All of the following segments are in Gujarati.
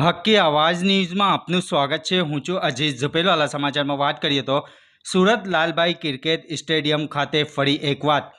હક્કી આવાજ ન્યૂઝમાં આપનું સ્વાગત છે. હું છું અજીત ઝપેલવાલા સમાચારમાં વાત કરીએ તો સુરત લાલભાઈ ક્રિકેટ સ્ટેડિયમ ખાતે ફરી એક વાત.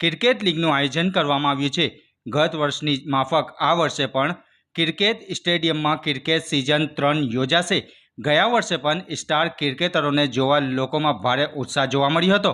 ક્રિકેટ લીગનું આયોજન કરવામાં આવ્યું છે. ગત વર્ષની માફક આ વર્ષે પણ ક્રિકેટ સ્ટેડિયમમાં ક્રિકેટ સિઝન ત્રણ યોજાશે. ગયા વર્ષે પણ સ્ટાર ક્રિકેટરોને જોવા લોકોમાં ભારે ઉત્સાહ જોવા મળ્યો હતો.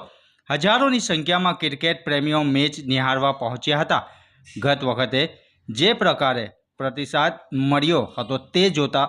હજારોની સંખ્યામાં ક્રિકેટ પ્રેમીઓ મેચ નિહાળવા પહોંચ્યા હતા. ગત વખતે જે પ્રકારે પ્રતિસાદ મળ્યો હતો. તે જોતા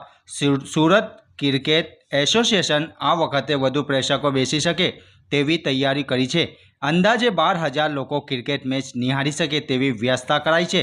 સુરત ક્રિકેટ એસોસિએશન આ વખતે વધુ પ્રેક્ષકો બેસી શકે તેવી તૈયારી કરી છે. અંદાજે બાર હજાર લોકો ક્રિકેટ મેચ નિહાળી શકે તેવી વ્યવસ્થા કરાઈ છે.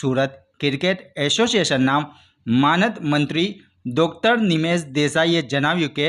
સુરત ક્રિકેટ એસોસિએશનના માનદ મંત્રી ડૉક્ટર નિમેશ દેસાઈએ જણાવ્યું કે,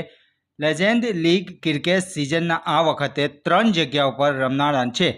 લેજેન્ડ લીગ ક્રિકેટ સિઝનના આ વખતે ત્રણ જગ્યા ઉપર રમનારા છે.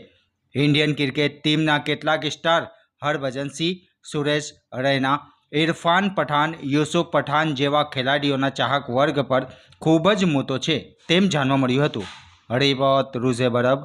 ઇન્ડિયન ક્રિકેટ ટીમના કેટલાક સ્ટાર હરભજનસિંહ સુરેશ રૈના, ઇરફાન પઠાન યુસુફ પઠાન જેવા ખેલાડીઓના ચાહક વર્ગ પર ખૂબ જ મોટો છે તેમ જાણવા મળ્યું હતું. હરિબત રૂઝે બરબ.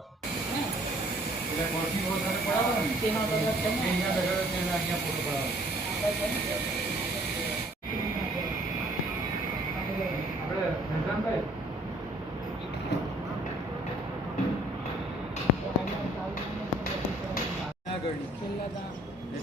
સર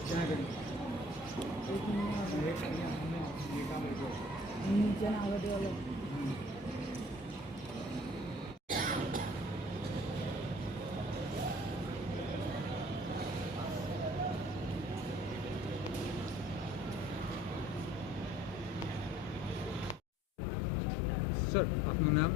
આપનું નામ?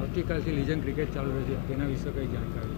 આવતીકાલથી લીજન ક્રિકેટ ચાલુ રહેશે. તેના વિશે કંઈ જાણકારી?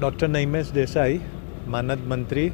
ડૉક્ટર નૈમેશ દેસાઈ માનદ મંત્રી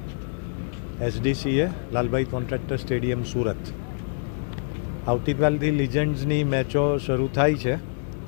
SDCA Lalbhai contractor stadium Surat. આવતીકાલથી લિજન્ડ્સની મેચો શરૂ થાય છે.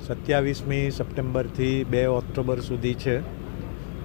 સત્યાવીસમી સપ્ટેમ્બરથી બે ઓક્ટોબર સુધી છે.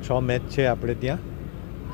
છ મેચ છે આપણે ત્યાં.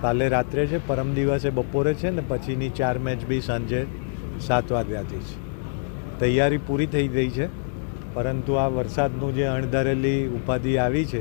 કાલે રાત્રે છે, પરમ દિવસે બપોરે છે ને પછીની ચાર મેચ બી સાંજે સાત વાગ્યાથી છે. તૈયારી પૂરી થઈ ગઈ છે, પરંતુ આ વરસાદનું જે અણધારેલી ઉપાધિ આવી છે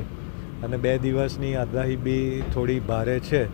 અને બે દિવસની આગાહી બી થોડી ભારે છે,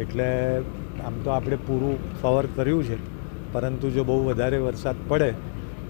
એટલે આમ તો આપણે પૂરું કવર કર્યું છે. પરંતુ જો બહુ વધારે વરસાદ પડે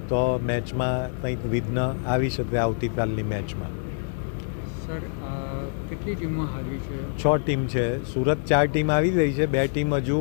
તો મેચમાં કંઈક વિઘ્ન આવી શકે આવતીકાલની મેચમાં. સર કેટલી ટીમો હાજરી છે? છ ટીમ છે. સુરત ચાર ટીમ આવી ગઈ છે. બે ટીમ હજુ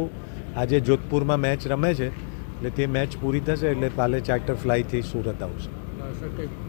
આજે જોધપુરમાં મેચ રમે છે. એટલે તે મેચ પૂરી થશે એટલે કાલે ચાર્ટર ફ્લાઇટથી સુરત આવશે.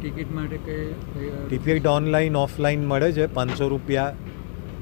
ટિકિટ માટે ટિકિટ ઓનલાઈન ઓફલાઈન મળે છે. પાંચસો રૂપિયા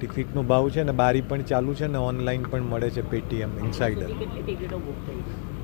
ટિકિટનો ભાવ છે ને બારી પણ ચાલુ છે ને ઓનલાઈન પણ મળે છે પેટીએમ ઇનસાઇડર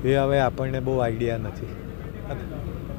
એ હવે આપણને બહુ આઈડિયા નથી.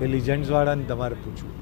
એ લિજન્ડ્સવાળાને તમારે પૂછવું.